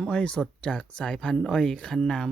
น้ำอ้อยสดจากสายพันธุ์อ้อยคันน้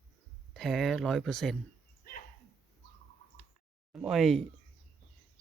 ำแท้ร้อยเปอร์เซ็นต์น้ำอ้อย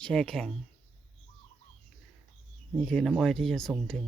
แช่แข็ง นี่คือน้ำอ้อยที่จะส่งถึง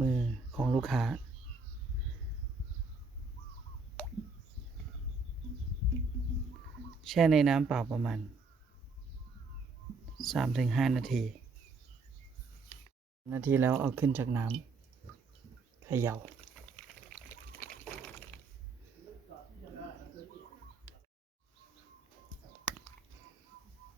มือของลูกค้า แช่ในน้ำเปล่าประมาณ 3-5 นาที นาทีแล้วเอาขึ้นจากน้ำเขย่า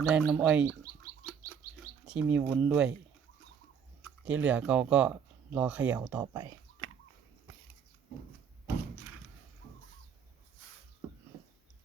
จะได้น้ำอ้อยที่มีวุ้นด้วย ที่เหลือเราก็รอเขย่าต่อไป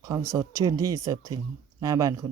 ความสดชื่นที่เสิร์ฟถึงหน้าบ้านคุณ